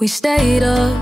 We stayed up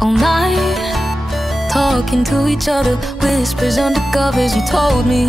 all night, talking to each other, whispers under covers. You told me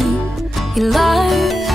your life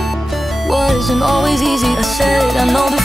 wasn't always easy. I said, I know the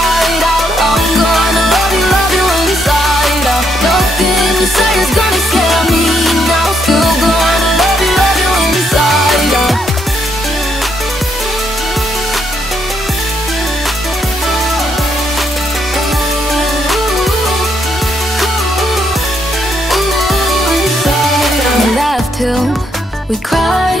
we cried,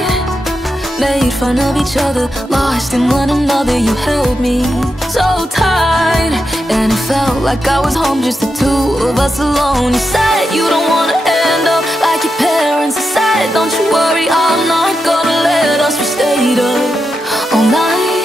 made fun of each other, lost in one another. You held me so tight, and it felt like I was home, just the two of us alone. You said you don't wanna end up like your parents. I said, Don't you worry, I'm not gonna let us. We stayed up all night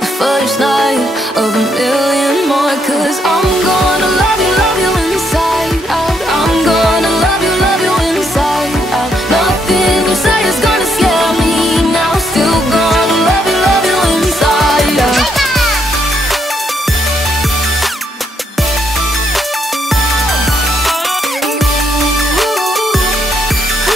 the first night of a million more Cause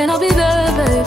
can I be there, babe?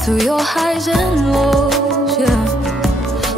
Through your highs and lows, yeah.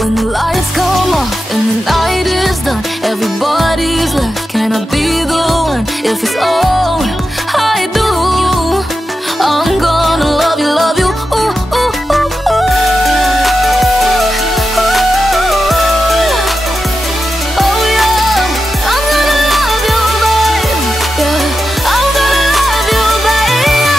When the lights come off and the night is done, everybody's left. Can I be the one? If it's all